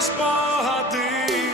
спогади,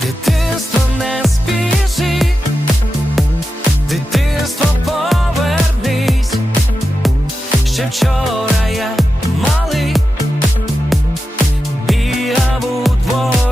дитинство не спіши, дитинство повернись, ще вчора я малий, бігав у двор.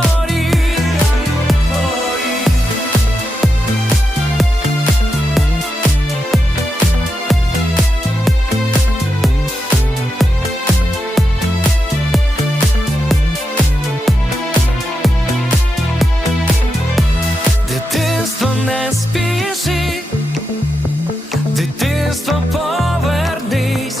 дитинство повернись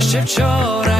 ще вчора.